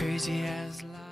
crazy as life.